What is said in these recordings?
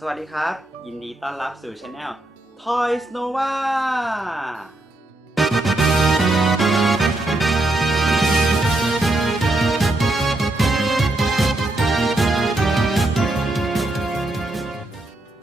สวัสดีครับ ยินดีต้อนรับสู่ช anel Toys Nova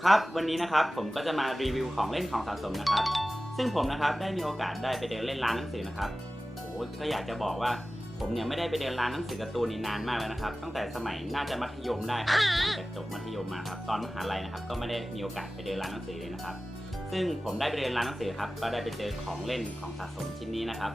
ครับ วันนี้นะครับผมก็จะมารีวิวของเล่นของสะสมนะครับ ซึ่งผมนะครับได้มีโอกาสได้ไปเดินเล่นร้านหนังสือนะครับโอ้ก็อยากจะบอกว่า ผมเนี่ยไม่ได้ไปเดินร้านหนังสือการ์ตูนนี่นานมากแล้วนะครับ ตั้งแต่สมัยน่าจะมัธยมได้ครับหลังจากจบมัธยมมาครับตอนมหาลัยนะครับ ก็ไม่ได้มีโอกาสไปเดินร้านหนังสือเลยนะครับ ซึ่งผมได้ไปเดินร้านหนังสือครับก็ได้ไปเจอของเล่นของสะสมชิ้นนี้นะครับ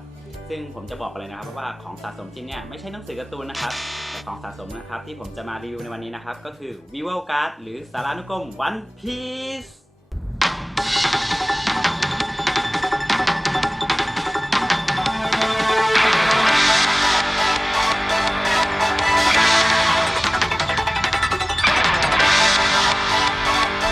ซึ่งผมจะบอกเลยนะครับว่าของสะสมชิ้นเนี้ยไม่ใช่หนังสือการ์ตูนนะครับแต่ของสะสมนะครับที่ผมจะมารีวิวในวันนี้นะครับก็คือ v i v o Card หรือสารานุกรม One Piece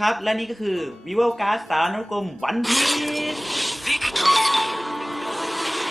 ครับ และนี่ก็คือ v i v o Card สารนุกรม One Piece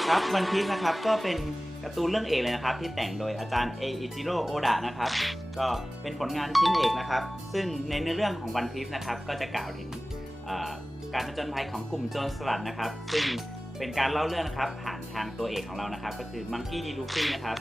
ครับ One Piece นะครับก็เป็นการ์ตูนเรื่องเอกเลยนะครับ ที่แต่งโดยอาจารย์เออิจิโร่โอดะนะครับ ก็เป็นผลงานชิ้นเอกนะครับ ซึ่งในเนื้อเรื่องของ One Piece นะครับก็จะกล่าวถึงการผจญภัยของกลุ่มโจรสลัดนะครับ ซึ่งเป็นการเล่าเรื่องนะครับ ผ่านทางตัวเอกของเรานะครับ ก็คือมังกี้ดีลูฟี่นะครับ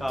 ก็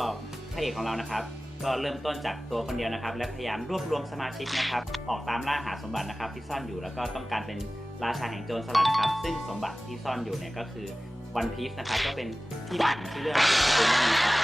พระเอกของเรานะครับ ก็เริ่มต้นจากตัวคนเดียวนะครับ และพยายามรวบรวมสมาชิกนะครับ ออกตามล่าหาสมบัตินะครับ ที่ซ่อนอยู่แล้วก็ต้องการเป็นราชาแห่งโจรสลัดนะครับ ซึ่งสมบัติที่ซ่อนอยู่เนี่ยก็คือวันพีซนะครับก็เป็นที่มาของชื่อเรื่องของการ์ตูนเรื่องนี้ครับ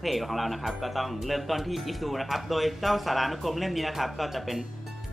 พระเอกของเรานะครับ ก็ต้องเริ่มต้นที่อิซูนะครับ โดยเจ้าสารานุกรมเล่มนี้นะครับ ก็จะเป็น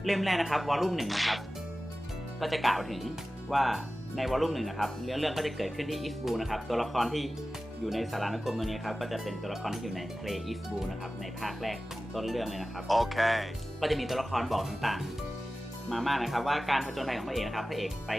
เล่มแรกนะครับวอลลุ่มหนึ่งนะครับ ก็จะกล่าวถึงว่าในวอลลุ่มหนึ่งนะครับเรื่องเรื่องก็จะเกิดขึ้นที่อิสบูนะครับ ตัวละครที่ อยู่ในสารานุกรมตัวนี้ครับก็จะเป็นตัวละครที่อยู่ในทะเลอิสบูนะครับในภาคแรกของต้นเรื่องเลยนะครับ Okay. ก็จะมีตัวละครบอกต่างๆ มามากนะครับว่าการผจญภัยของพระเอกนะครับพระเอกไป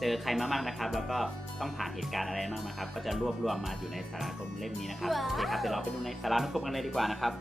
เจอใครมาบ้างนะครับ แล้วก็ต้องผ่านเหตุการณ์อะไรบ้างนะครับ ก็จะรวบรวมมาอยู่ในสารานุกรมเล่มนี้นะครับว้าวโอเคครับเดี๋ยวเราไปดูในสารานุกรมกันเลยดีกว่านะครับ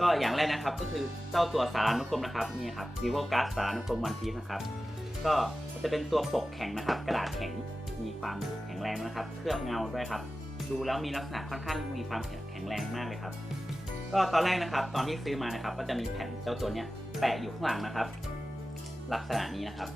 ก็อย่างแรกนะครับก็คือเจ้าตัวสารานุกรมนะครับนี่ครับ vivo card สารานุกรม one piece นะครับก็จะเป็นตัวปกแข็งนะครับ กระดาษแข็ง มีความแข็งแรงนะครับ เคลือบเงาด้วยครับ ดูแล้วมีลักษณะค่อนข้างมีความแข็งแรงมากเลยครับ ก็ตอนแรกนะครับ ตอนที่ซื้อมานะครับ ก็จะมีแผ่นเจ้าตัวเนี้ยแปะอยู่ข้างหลังนะครับ ลักษณะนี้นะครับ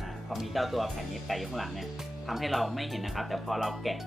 อาพอมีเจ้าตัวแผ่นนี้แปะอยู่ข้างหลังเนี่ยทำให้เราไม่เห็นนะครับ แต่พอเราแกะ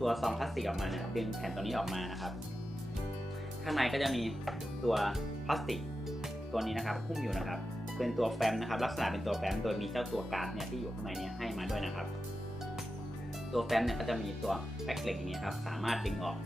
ตัวซองพลาสติกออกมาเนี่ยดึงแผ่นตัวนี้ออกมานะครับ ข้างในก็จะมีตัวพลาสติกตัวนี้นะครับ หุ้มอยู่นะครับ เป็นตัวแฟ้มนะครับ ลักษณะเป็นตัวแฟ้มโดยมีเจ้าตัวการ์ดเนี่ยที่อยู่ข้างในเนี่ยให้มาด้วยนะครับ ตัวแฟ้มเนี่ยก็จะมีตัวแบ็คเหล็กอย่างนี้ครับสามารถดึงออก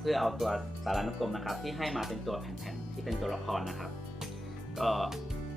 เพื่อเอาตัวสารานุกรมนะครับ ที่ให้มาเป็นตัวแผ่นๆที่เป็นตัวละครนะครับ ก็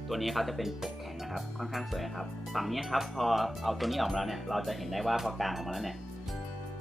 ตัวนี้ครับจะเป็นปกแข็งนะครับ ค่อนข้างสวยนะครับ ฝั่งนี้ครับพอเอาตัวนี้ออกมาแล้วเนี่ยเราจะเห็นได้ว่าพอกลางออกมาแล้วเนี่ย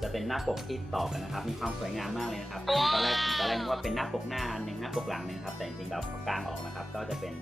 จะเป็นหน้าปกที่ต่อกันนะครับ มีความสวยงามมากเลยนะครับ ตอนแรกตอนแรกนึกว่าเป็นหน้าปกหน้าหนึ่งหน้าปกหลังหนึ่งครับ แต่จริงๆเราพอกลางออกนะครับ ก็จะเป็น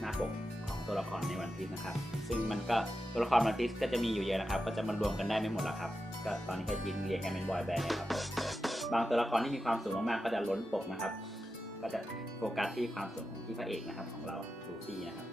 หน้าปกของตัวละครในวันพีซนะครับ ซึ่งมันก็ตัวละครวันพีซก็จะมีอยู่เยอะนะครับ ก็จะมารวมกันได้ไม่หมดล้วครับ ก็ตอนนี้ก็ยินเรียงกันเป็นบอยแบนด์เลยครับ บางตัวละครที่มีความสูงมากๆก็จะล้นปกนะครับ ก็จะโฟกัสที่ความสูงของที่พระเอกนะครับของเราลูฟี่นะครับ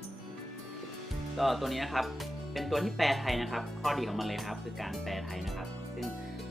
ก็ตัวนี้นะครับเป็นตัวที่แปลไทยนะครับ ข้อดีของมันเลยครับ คือการแปลไทยนะครับ ซึ่ง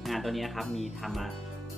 งานตัวนี้นะครับมีทำมา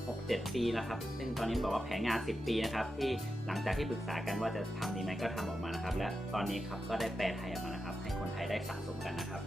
6-7 ปีแล้วครับ ซึ่งตอนนี้บอกว่าแผนงาน 10 ปีนะครับ ที่หลังจากที่ปรึกษากันว่าจะทำดีไหมก็ทำออกมานะครับ และตอนนี้ครับก็ได้แปลไทยออกมานะครับ ให้คนไทยได้สะสมกันนะครับ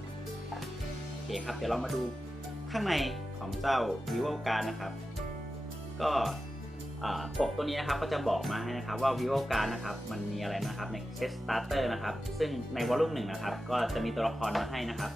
โอเคครับ เดี๋ยวเรามาดูข้างในของเจ้า vivo card นะครับ ก็ปกตัวนี้นะครับก็จะบอกมาให้นะครับว่า vivo card นะครับมันมีอะไรนะครับใน set starter นะครับ ซึ่งในวอลลุ่มหนึ่งนะครับ ก็จะมีตัวละครมาให้นะครับ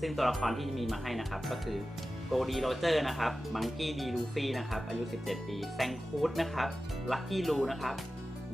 ซึ่งตัวละครที่มีมาให้นะครับก็คือ โกดีโรเจอร์นะครับ มังกี้ดีลูฟี่นะครับ อายุ 17 ปี แซงคูดนะครับ ลัคกี้ลูนะครับ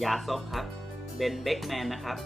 ยาซบครับ เบนเบ็กแมนนะครับ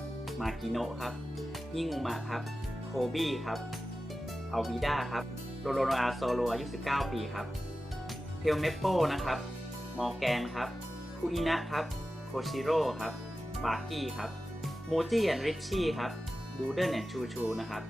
มากิโนะครับยิ่งอุมาครับ โคบี้ครับอัลวีด้าครับ โรโรโนอาโซโลอายุ 19 ปีครับเพลเมโปนะครับ มอร์แกนครับคุอินะครับ โคชิโร่ครับ บาร์กี้ครับ โมจิแอนริชชี่ครับบูเดนแอนชูชูนะครับ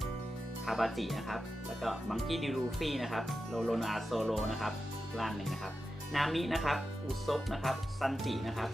าบาจินะครับ แล้วก็มังกี้ดิรูฟี่นะครับโลโลนาโซโลนะครับล่างหนึ่งนะครับ นามินะครับ อุซบนะครับ ซันจินะครับ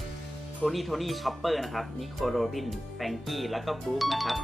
โทนี่ โทนี่ ช็อปเปอร์นะครับ นิโคโรบิน แฟรงกี้ แล้วก็บรูคนะครับ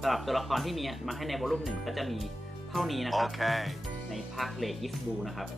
สำหรับตัวละครที่มีมาให้ในวอลลุ่มหนึ่งก็จะมีเท่านี้นะครับ Okay. ในภาคเลดอิสบูนะครับ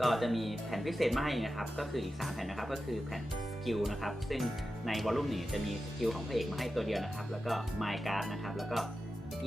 ก็จะมีแผ่นพิเศษมาให้นะครับ ก็คืออีก 3 แผ่นนะครับ ก็คือแผ่นสกิลนะครับ ซึ่งในวอลลุ่มหนึ่งจะมีสกิลของพระเอกมาให้ตัวเดียวนะครับ แล้วก็ My Card นะครับ แล้วก็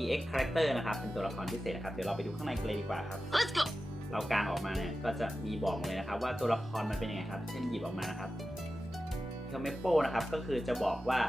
EX Character นะครับ เป็นตัวละครพิเศษนะครับ เดี๋ยวเราไปดูข้างในกันเลยดีกว่าครับ Let's go เรากางออกมาเนี่ยก็จะมีบอกเลยนะครับ ว่าตัวละครมันเป็นยังไงครับ เช่นหยิบออกมานะครับเทอร์เมโปนะครับ ก็คือจะบอกว่า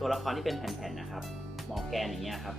ตัวละครที่เป็นแผ่นๆนะครับ มอร์แกนอย่างเงี้ยครับ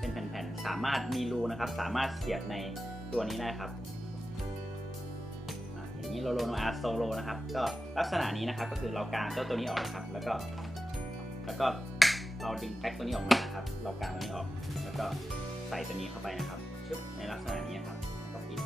เป็นแผ่นๆ สามารถมีรูนะครับ สามารถเสียบในตัวนี้ได้ครับอะอย่างนี้โลโลโนอาโซโลนะครับ ก็ลักษณะนี้นะครับ ก็คือเรากางเจ้าตัวนี้ออกนะครับ แล้วก็ แล้วก็ เราดึงแพ็คตัวนี้ออกมานะครับ เรากางตัวนี้ออก แล้วก็ใส่ตัวนี้เข้าไปนะครับชึบในลักษณะนี้ครับก็ปิด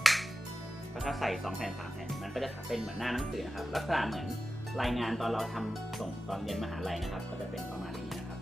แล้วถ้าใส่2แผ่น3แผ่นมันก็จะเป็นเหมือนหน้าหนังสือนะครับ ลักษณะเหมือนรายงานตอนเราทำส่งตอนเรียนมหาลัยนะครับ ก็จะเป็นประมาณนี้นะครับ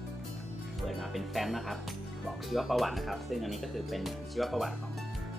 เปิดมาเป็นแฟ้มนะครับ บอกชีวประวัตินะครับ ซึ่งอันนี้ก็คือเป็นชีวประวัติของ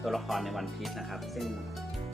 ตัวละครในวันพีซนะครับ ซึ่ง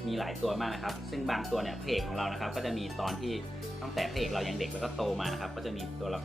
มีหลายตัวมากนะครับ ซึ่งบางตัวเนี่ยพระเอกของเรานะครับ ก็จะมีตอนที่ตั้งแต่พระเอกเรายังเด็กแล้วก็โตมานะครับ ก็จะมีตัวละ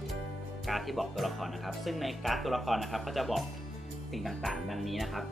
การ์ดที่บอกตัวละครนะครับ ซึ่งในการ์ดตัวละครนะครับ ก็จะบอกสิ่งต่างๆ ดังนี้นะครับ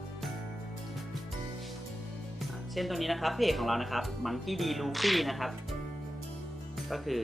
เช่นตัวนี้นะครับพระเอกของเรานะครับมังกี้ดีลูฟี่นะครับ ก็คือ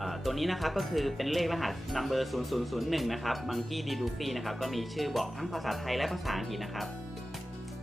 อตัวนี้นะครับก็คือเป็นเลขรหัส number 0001 นะครับ monkey d luffy นะครับ ก็มีชื่อบอกทั้งภาษาไทยและภาษาอังกฤษนะครับ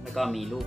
แล้วก็มีรูป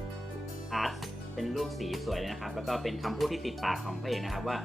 อาร์ตเป็นรูปสีสวยเลยนะครับ แล้วก็เป็นคำพูดที่ติดปากของพระเอกนะครับ ว่า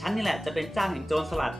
ฉันนี่แหละจะเป็นเจ้าแห่งโจรสลัด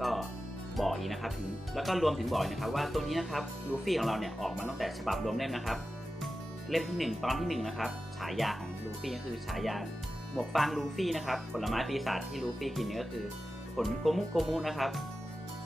ก็ บอกอีกนะครับถึงแล้วก็รวมถึงบอกอีกนะครับ ว่าตัวนี้นะครับลูฟี่ของเราเนี่ยออกมาตั้งแต่ฉบับรวมเล่มนะครับ เล่มที่ 1 ตอนที่1นะครับฉายาของลูฟี่ก็คือฉายาหมวกฟางลูฟี่นะครับผลไม้ปีศาจที่ลูฟี่กินนี่ก็คือผลโกมุโกมุนะครับ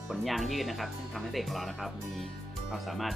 ผลยางยืดนะครับ ซึ่งทำให้เด็กของเรานะครับ มีความสามารถ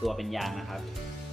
ตัวเป็นยางนะครับ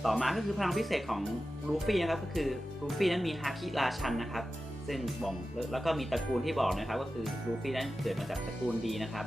ต่อมาก็คือพลังพิเศษของลูฟี่นะครับ ก็คือลูฟี่นั้นมีฮาคิราชันนะครับ ซึ่งบ่งแล้วก็มีตระกูลที่บอกนะครับ ก็คือลูฟี่นั้นเกิดมาจากตระกูลดีนะครับ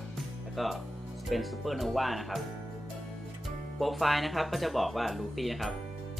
แล้วก็เป็นซูเปอร์โนวานะครับโปรไฟล์นะครับก็จะบอกว่าลูฟี่นะครับ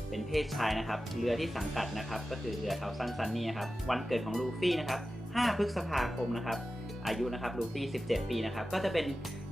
เป็นเพศชายนะครับ เรือที่สังกัดนะครับ ก็คือเรือเทาซันซันนี่นะครับ วันเกิดของลูฟี่นะครับ 5 พฤษภาคมนะครับ อายุนะครับลูฟี่ 17 ปีนะครับ ก็จะเป็น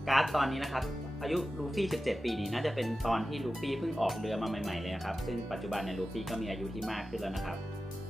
การ์ดตอนนี้นะครับ อายุลูฟี่ 17 ปีนี้น่าจะเป็นตอนที่ลูฟี่เพิ่งออกเรือมาใหม่ๆเลยนะครับ ซึ่งปัจจุบันเนี่ยลูฟี่ก็มีอายุที่มากขึ้นแล้วนะครับ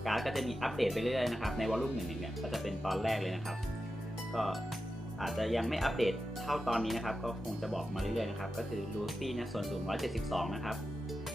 การ์ดก็จะมีอัปเดตไปเรื่อยๆนะครับ ในวอลลุ่มหนึ่งเนี่ย ก็จะเป็นตอนแรกเลยนะครับ ก็ อาจจะยังไม่อัปเดตเท่าตอนนี้นะครับ ก็คงจะบอกมาเรื่อยๆนะครับ ก็คือลูฟี่นี่ยส่วนสูง 172 นะครับ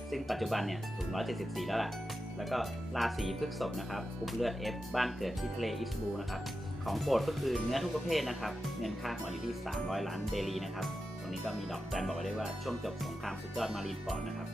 ซึ่งปัจจุบันเนี่ยสูง 174 แล้วล่ะ แล้วก็ราศีพฤษภนะครับกรุ๊ปเลือด F บ้านเกิดที่ทะเลอิสบูนะครับ ของโปรดก็คือเนื้อทุกประเภทนะครับ เงินค่าหัวอยู่ที่ 300 ล้านเดลีนะครับ ตรงนี้ก็มีดอกจันบอกไว้ด้วยว่าช่วงจบสงครามสุดยอดมารีนฟอร์ดนะครับ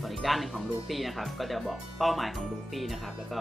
ส่วนอีกด้านหนึ่งของลูฟี่นะครับ ก็จะบอกเป้าหมายของลูฟี่นะครับ แล้วก็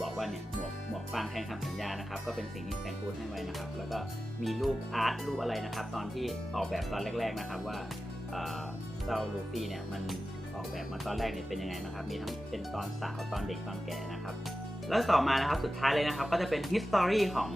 บอกว่าเนี่ยหมวกหมวกฟางแทนคำสัญญานะครับ ก็เป็นสิ่งที่แซงคูดให้ไว้นะครับ แล้วก็มีรูปอาร์ตรูปอะไรนะครับ ตอนที่ออกแบบตอนแรก ๆนะครับว่าเจ้าลูฟี่เนี่ยมันออกแบบมาตอนแรกเนี่ยเป็นยังไงนะครับ มีทั้งเป็นตอนสาวตอนเด็กตอนแก่นะครับ แล้วต่อมานะครับสุดท้ายเลยนะครับ ก็จะเป็น history ของ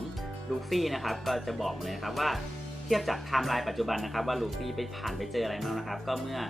ลูฟี่นะครับ ก็จะบอกเลยนะครับว่าเทียบจากไทม์ไลน์ปัจจุบันนะครับ ว่าลูฟี่ไปผ่านไปเจออะไรบ้างนะครับ ก็เมื่อ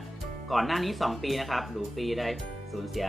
ก่อนหน้านี้ 2 ปีนะครับลูฟี่ได้สูญเสีย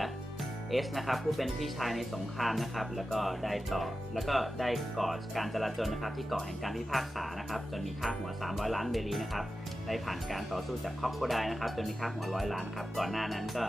เอสนะครับผู้เป็นพี่ชายในสงครามนะครับ แล้วก็ได้ต่อแล้วก็ได้ก่อการจลาจลนะครับ ที่เกาะแห่งการพิพากษานะครับ จนมีค่าหัว 300 ล้านเบลีนะครับได้ผ่านการต่อสู้จากคอกโคไดนะครับ จนมีค่าหัวร้อยล้านครับ ก่อนหน้านั้นก็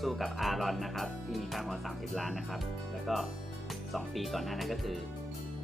สู้กับอารอนนะครับ ที่มีค่าหัว 30 ล้านนะครับ แล้วก็ 2 ปีก่อนหน้านั้นก็คือ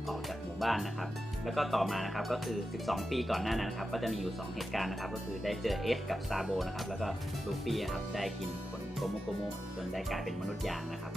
ออกจากหมู่บ้านนะครับ แล้วก็ต่อมานะครับก็คือ 12 ปีก่อนหน้านั้นนครับ ก็จะมีอยู่ 2 เหตุการณ์นะครับ ก็คือได้เจอเอสกับซาโบนะครับ แล้วก็ลูฟี่นะครับได้กินผล โกโมโกโมจนได้กลายเป็นมนุษย์ยางนะครับ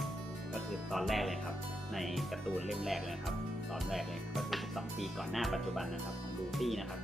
ก็คือตอนแรกเลยครับ ในการ์ตูนเล่มแรกเลยครับ ตอนแรกเลยก็คือ 12 ปีก่อนหน้าปัจจุบันนะครับของลูฟี่นะครับ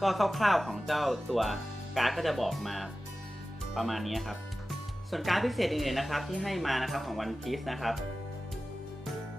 ก็คร่าวๆของเจ้าตัวการ์ดก็จะบอกมาประมาณนี้ครับ ส่วนการ์ดพิเศษอื่นๆนะครับ ที่ให้มานะครับของ One Piece นะครับ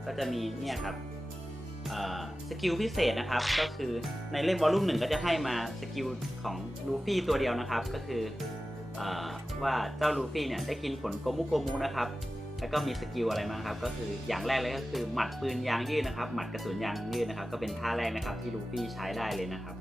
ก็จะมีเนี่ยครับสกิลพิเศษนะครับ ก็คือในเล่มวอลลุ่มหนึ่งก็จะให้มาสกิลของลูฟี่ตัวเดียวนะครับ ก็คือ ว่าเจ้าลูฟี่เนี่ยได้กินผลโกมุโกมุนะครับ แล้วก็มีสกิลอะไรบ้าครับก็คืออย่างแรกเลยก็คือหมัดปืนยางยืดนะครับ หมัดกระสุนยางยืดนะครับ ก็เป็นท่าแรกนะครับที่ลูฟี่ใช้ได้เลยนะครับ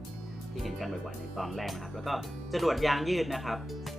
ที่เห็นกันบ่อยๆในตอนแรกนะครับ แล้วก็จรวดยางยืดนะครับ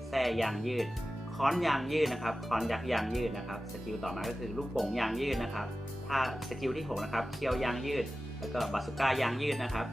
แส้ยางยืดค้อนยางยืดนะครับค้อนยักษ์ยางยืดนะครับ สกิลต่อมาก็คือลูกโป่งยางยืดนะครับ ถ้าสกิลที่หกนะครับเคียวยางยืด แล้วก็บาสุก้ายางยืดนะครับ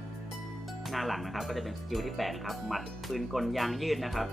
หน้าหลังนะครับก็จะเป็นสกิลที่แปดนะครับ หมัดปืนกลยางยืดนะครับ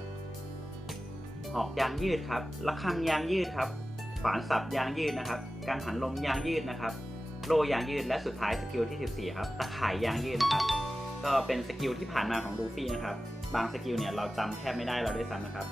หอกยางยืดครับระฆังยางยืดครับฝานสับยางยืดนะครับ การหันลมยางยืดนะครับ โลยางยืดและสุดท้ายสกิลที่ 14 ครับตะข่ายยางยืดนะครับ ก็เป็นสกิลที่ผ่านมาของลูฟี่นะครับ บางสกิลเนี่ยเราจำแทบไม่ได้เราด้วยซ้ำนะครับ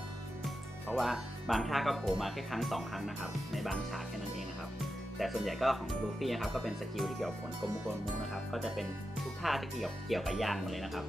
เพราะว่าบางท่าก็โผล่มาแค่ครั้งสองครั้งนะครับ ในบางฉากแค่นั้นเองนะครับ แต่ส่วนใหญ่ก็ของลูฟี่นะครับก็เป็นสกิลที่เกี่ยวกับผลกลมกลมูนะครับ ก็จะเป็นทุกท่าที่เกี่ยวเกี่ยวกับยางหมดเลยนะครับ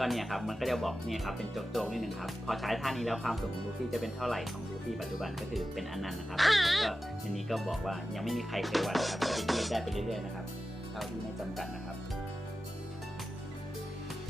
ก็เนี่ยครับมันก็จะบอกเนี่ยครับเป็นโจ๊กๆนิดนึงครับพอใช้ท่านี้แล้วความสูงของลูฟี่จะเป็นเท่าไหร่ของลูฟี่ปัจจุบันก็คือเป็นอันนั้นนะครับก็ในนี้ก็บอกว่ายังไม่มีใครเคยวัดครับก็จะยืดได้ไปเรื่อยๆนะครับเท่าที่ไม่จำกัดนะครับ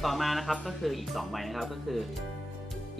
ต่อมานะครับก็คืออีก2ใบนะครับก็คือ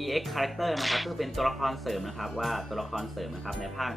EX Character นะครับก็เป็นตัวละครเสริมนะครับว่าตัวละครเสริมนะครับในภาค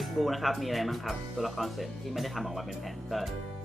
X b l u นะครับมีอะไรบ้างครับตัวละครเสริมที่ไม่ได้ทำออกมาเป็นแผนก็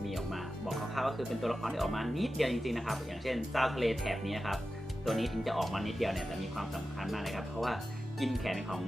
มีออกมา บอกคร่าวๆก็คือเป็นตัวละครที่ออกมานิดเดียวจริงๆนะครับ อย่างเช่นเจ้าทะเลแถบนี้ครับตัวนี้ถึงจะออกมานิดเดียวเนี่ยแต่มีความสำคัญมากเลยครับ เพราะว่ากินแขนของ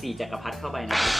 สี่จักรพรรดิเข้าไปนะครับ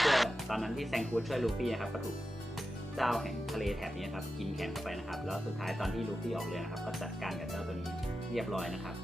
เพื่อตอนนั้นที่แซงคูดช่วยลูฟี่นะครับก็ถูกเจ้าแห่งทะเลแถบนี้ครับกินแขนเข้าไปนะครับ แล้วสุดท้ายตอนที่ลูฟี่ออกเรือนะครับ ก็จัดการกับเจ้าตัวนี้เรียบร้อยนะครับ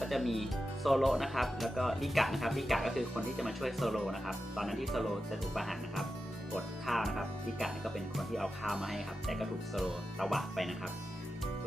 ก็จะมีโซโลนะครับ แล้วก็ลิกะนะครับลิกะก็คือคนที่จะมาช่วยโซโลนะครับ ตอนนั้นที่โซโลจะถูกประหารนะครับอดข้าวนะครับลิกะนี่ก็เป็นคนที่เอาข้าวมาให้ครับ แต่ก็ถูกโซโลตะวาดไปนะครับ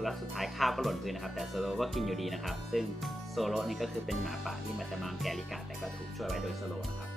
แล้วสุดท้ายข้าวก็หล่นพื้นนะครับ แต่โซโลก็กินอยู่ดีนะครับ ซึ่งโซโลนี่ก็คือเป็นหมาป่าที่มันจะมาแกลิกะแต่ก็ถูกช่วยไว้โดยโซโลนะครับ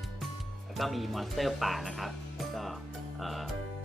แล้วก็มีมอนสเตอร์ป่านะครับ แล้วก็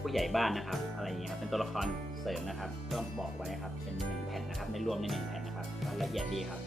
ผู้ใหญ่บ้านนะครับ อะไรอย่างเงี้ยครับ เป็นตัวละครเสริมนะครับก็บอกไว้ครับ เป็นหนึ่งแผ่นนะครับ ในรวมในหนึ่งแผ่นนะครับ ละเอียดดีครับ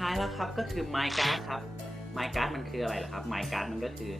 ท้ายแล้วครับก็คือ My Card ครับ My Card มันคืออะไรล่ะครับ My Card มันก็คือ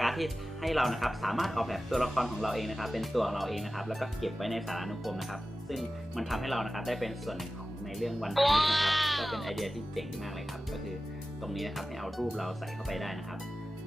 การดที่ให้เรานะครับสามารถออกแบบตัวละครของเราเองนะครับ เป็นตัวของเราเองนะครับ แล้วก็เก็บไว้ในสารานุกรมนะครับ ซึ่งมันทำให้เรานะครับได้เป็นส่วนหนึ่งของในเรื่องวันพีชนะครับ ก็เป็นไอเดียที่เจ๋งมากเลยครับ ก็คือตรงนี้นะครับให้เอารูปเราใส่เข้าไปได้นะครับ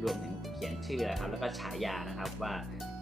รวมถึงเขียนชื่อนะครับ แล้วก็ฉายานะครับว่า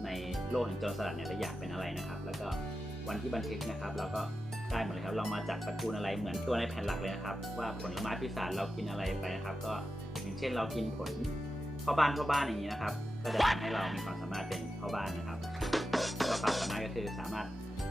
ในโลกแห่งโจรสลัดเนี่ยเราอยากเป็นอะไรนะครับ แล้วก็ วันที่บันทึกนะครับ เราก็ได้หมดเลยครับ เรามาจากตระกูลอะไรเหมือนตัวในแผ่นหลักเลยนะครับ ว่าผลไม้ปีศาจเรากินอะไรไปนะครับ ก็อย่างเช่นเรากินผลพ่อบ้านพ่อบ้านอย่างนี้นะครับ ก็จะทำให้เรามีความสามารถเป็นพ่อบ้านนะครับก็ความสามารถก็คือสามารถ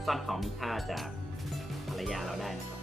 ซ่อนของมีค่าจากภรรยาเราได้นะครับ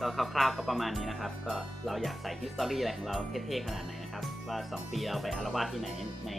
ก็คร่าวๆก็ประมาณนี้นะครับ ก็เราอยากใส่ฮิสตอรี่อะไรของเราเท่ๆขนาดไหนนะครับ ว่า 2 ปีเราไปอารวาสที่ไหนใน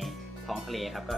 ท้องทะเลครับก็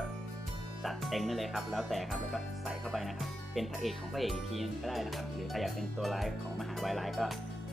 จัดเต็มได้เลยครับ แล้วแต่ครับแล้วก็ใส่เข้าไปนะครับ เป็นพระเอกของพระเอกอีกทีนึงก็ได้นะครับ หรือใครอยากเป็นตัวร้ายของมหาวายร้ายก็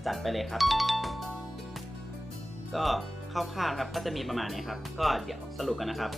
จัดไปเลยครับ ก็คร่าวๆครับก็จะมีประมาณนี้ครับ ก็เดี๋ยวสรุปกันนะครับ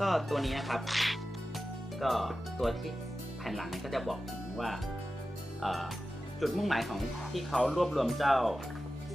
ก็ตัวนี้นะครับ ก็ตัวที่แผ่นหลังเนี่ยก็จะบอกถึงว่าจุดมุ่งหมายของที่เขารวบรวมเจ้า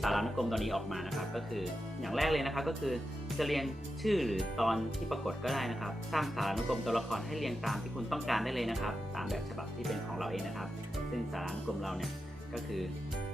สารานุกรมตัวนี้ออกมานะครับก็คืออย่างแรกเลยนะครับก็คือจะเรียงชื่อหรือตอนที่ปรากฏก็ได้นะครับ สร้างสารานุกรมตัวละครให้เรียงตามที่คุณต้องการได้เลยนะครับ ตามแบบฉบับที่เป็นของเราเองนะครับ ซึ่งสารานุกรมเราเนี่ยก็คือ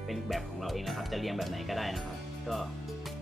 เป็นแบบของเราเองนะครับ จะเรียงแบบไหนก็ได้นะครับ ก็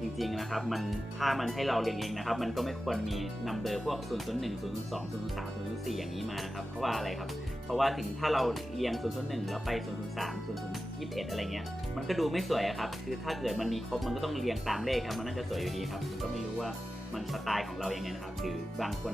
จริงๆนะครับมันถ้ามันให้เราเรียงเองนะครับ มันก็ไม่ควรมีนัมเบอร์พวก 0 0 1 0 0 2 0 0 3 0 0 4 อย่างนี้มานะครับ เพราะว่าอะไรครับ เพราะว่าถึงถ้าเราเรียง 0 0 1 แล้วไป 0 0 3 0 0 21 อะไรเงี้ย มันก็ดูไม่สวยอะครับ คือถ้าเกิดมันมีครบมันก็ต้องเรียงตามเลขครับ มันน่าจะสวยอยู่ดีครับผมก็ไม่รู้ว่ามันสไตล์ของเราอยังไงนะครับหรือบางคน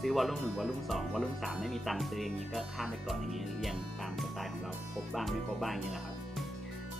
ซื้อวอลลุ่มหนึ่งวอลลุ่มสองวอลลุ่มสามไม่มีตังค์ซื้ออย่างนี้ก็ข้ามไปก่อนอย่างนี้เรียงตามสไตล์ของเราครบบ้างไม่ครบบ้างอย่างนี้แหละครับ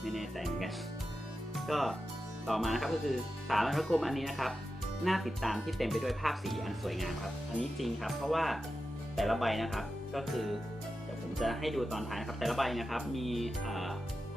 ไม่แน่ใจเหมือนกัน ก็ ต่อมานะครับก็คือสารนุกรมอันนี้นะครับน่าติดตามที่เต็มไปด้วยภาพสีอันสวยงามครับ อันนี้จริงครับ เพราะว่าแต่ละใบนะครับก็คือเดี๋ยวผมจะให้ดูตอนท้ายนะครับแต่ละใบนะครับมี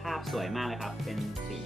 ภาพสวยมากเลยครับ เป็นสี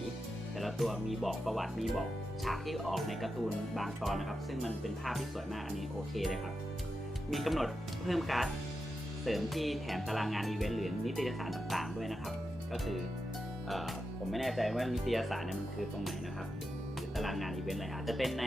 แต่ละตัวมีบอกประวัติมีบอกฉากที่ออกในการ์ตูนบางตอนนะครับ ซึ่งมันเป็นภาพที่สวยมากอันนี้โอเคเลยครับ มีกำหนดเพิ่มการ์ดเสริมที่แถมตารางงานอีเวนต์หรือนิตยสารต่างๆ ด้วยนะครับ ก็คืออ ผมไม่แน่ใจว่านิตยสารเนี่ยมันคือตรงไหนนะครับหรือตารางงานอีเวนต์อะไรอาจจะเป็นใน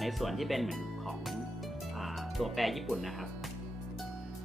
ในส่วนที่เป็นเหมือนของอตัวแปรญี่ปุ่นนะครับ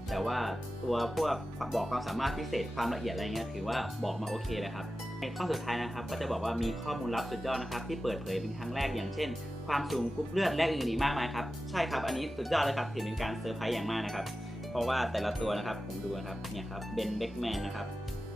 แต่ว่าตัวพวกบอกความสามารถพิเศษความละเอียดอะไรเงี้ยถือว่าบอกมาโอเคเลยครับในข้อสุดท้ายนะครับ ก็จะบอกว่ามีข้อมูลลับสุดยอดนะครับ ที่เปิดเผยเป็นครั้งแรกอย่างเช่น ความสูงกรุ๊ปเลือดและอื่นๆอีกมากมายครับใช่ครับอันนี้สุดยอดเลยครับถือเป็นการเซอร์ไพรส์อย่างมากนะครับเพราะว่าแต่ละตัวนะครับผมดูนะครับเนี่ยครับเบนเบกแมนนะครับ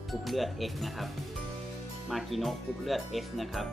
กรุ๊ปเลือด X นะครับ มากิโนะกรุ๊ปเลือด S นะครับ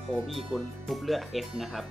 โคบี้กรุ๊ปเลือด F นะครับ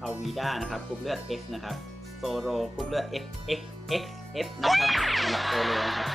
เอาวีด้านะครับกรุ๊ปเลือด S นะครับโซโรกรุ๊ปเลือด F X X F นะครับสำหรับโซโรนะครับ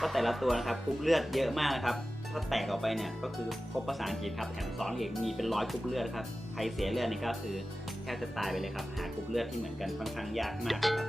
ก็แต่ละตัวนะครับกรุ๊ปเลือดเยอะมากนะครับถ้าแตกออกไปเนี่ยก็คือครบภาษาอังกฤษครับแถมซ้อนอีกมีเป็นร้อยกรุ๊ปเลือดครับใครเสียเลือดนี่ก็คือแทบจะตายไปเลยครับหากรุ๊ปเลือดที่เหมือนกันค่อนข้างยากมากครับ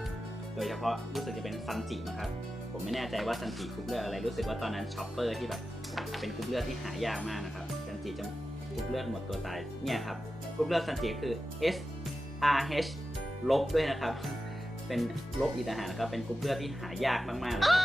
โดยเฉพาะรู้สึกจะเป็นซันจินะครับ ไม่แน่ใจว่าซันจิกรุ๊ปเลือดอะไรรู้สึกว่าตอนนั้นช็อปเปอร์ที่แบบเป็นกรุ๊ปเลือดที่หายากมากนะครับซันจิจะกรุ๊ปเลือดหมดตัวตายเนี่ยครับกรุ๊ปเลือดซันจิคือ S R H ลบด้วยนะครับ เป็นลบอีกต่างหากนะครับเป็นกรุ๊ปเลือดที่หายากมากๆนะครับ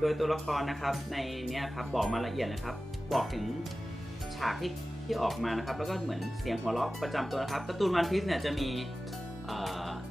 โดยตัวละครนะครับในเนี้ยครับบอกมาละเอียดนะครับ บอกถึงฉากที่ที่ออกมานะครับ แล้วก็เหมือนเสียงหัวเราะประจำตัวนะครับการ์ตูนวันพีซเนี่ยจะมี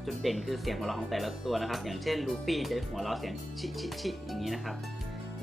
จุดเด่นคือเสียงหัวเราะของแต่ละตัวนะครับ อย่างเช่นลูฟี่จะหัวเราะเสียงชิชิชิอย่างนี้นะครับ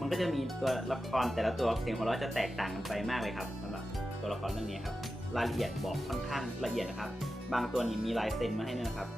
มันก็จะมีตัวละครแต่ละตัวเสียงหัวเราะจะแตกต่างกันไปมากเลยครับสำหรับตัวละครเรื่องนี้ครับรายละเอียดบอกค่อนข้างละเอียดนะครับ บางตัวนี้มีลายเซ็นมาให้ด้วยนะครับ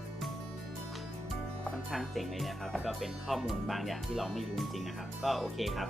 ค่อนข้างเจ๋งเลยนะครับ ก็เป็นข้อมูลบางอย่างที่เราไม่รู้จริงๆนะครับ ก็โอเคครับ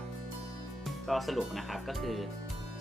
ก็สรุปนะครับก็คือ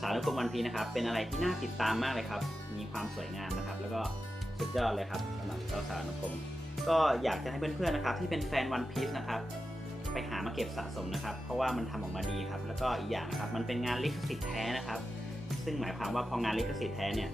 สารนุกรมวันพีนะครับ เป็นอะไรที่น่าติดตามมากเลยครับ มีความสวยงามนะครับ แล้วก็ สุดยอดเลยครับสำหรับเจ้าสารนุกรมก็อยากจะให้เพื่อนๆนะครับที่เป็นแฟนวันพีซนะครับไปหามาเก็บสะสมนะครับ เพราะว่ามันทำออกมาดีครับ แล้วก็อีกอย่างนะครับมันเป็นงานลิขสิทธิ์แท้นะครับ ซึ่งหมายความว่าพองานลิขสิทธิ์แท้เนี่ย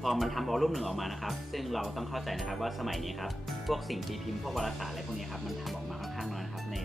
พอมันทำวอลลุ่มหนึ่งออกมานะครับ ซึ่งเราต้องเข้าใจนะครับว่าสมัยนี้ครับ พวกสิ่งตีพิมพ์พวกวารสารอะไรพวกนี้ครับ มันทำออกมา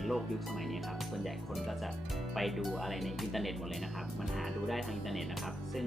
โลกยุคสมัยนี้ครับ ส่วนใหญ่คนก็จะไปดูอะไรในอินเทอร์เน็ตหมดเลยนะครับ มันหาดูได้ทางอินเทอร์เน็ตนะครับ ซึ่ง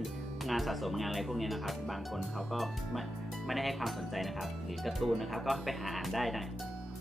งานสะสมงานอะไรพวกนี้นะครับ บางคนเขาก็ไม่ไม่ได้ให้ความสนใจนะครับ หรือการ์ตูนนะครับ ก็ไปหาอ่านได้ใน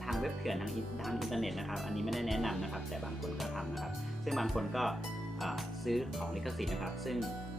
ทางเว็บเถื่อนทางอินทางอินเทอร์เน็ตนะครับ อันนี้ไม่ได้แนะนำนะครับ แต่บางคนก็ทำนะครับ ซึ่งบางคนก็ ซื้อของลิขสิทธิ์นะครับ ซึ่ง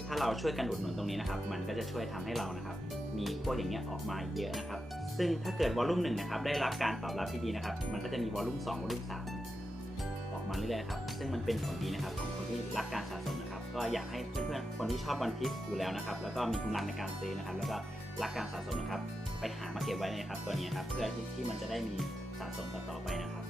ถ้าเราช่วยกันอุดหนุนตรงนี้นะครับ มันก็จะช่วยทำให้เรานะครับ มีพวกอย่างเงี้ยออกมาเยอะนะครับ ซึ่งถ้าเกิดวอลลุ่มหนึ่งนะครับ ได้รับการตอบรับที่ดีนะครับ มันก็จะมีวอลลุ่ม2วอลลุ่ม3ออกมาเรื่อยๆครับ ซึ่งมันเป็นผลดีนะครับของคนที่รักการสะสมนะครับ ก็อยากให้เพื่อนๆ คนที่ชอบวันพีซอยู่แล้วนะครับ แล้วก็มีกำลังในการซื้อนะครับ แล้วก็รักการสะสมนะครับ ไปหามาเก็บไว้เลยครับตัวนี้ครับ เพื่อที่มันจะได้มีสะสมต่อไปนะครับ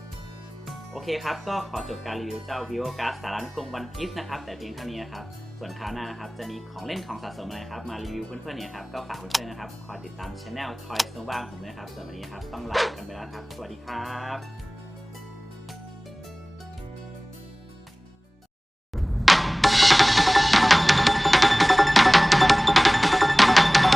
โอเคครับ ก็ขอจบการรีวิวเจ้า vivo g a s สารานกรมวันพีสนะครับ แต่เพียงเท่านี้นะครับ ส่วนคราวหน้านะครับ จะมีของเล่นของสะสมอะไรครับ มารีวิวเพื่อนๆเนี่ยครับ ก็ฝากเพื่อนๆนะครับ คอยติดตามช anel Toys Nova ของผมนะครับ ส่วนวันนี้ครับ ต้องลากันไปแล้วครับ สวัสดีครับ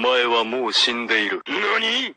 前はもう死んでいる。何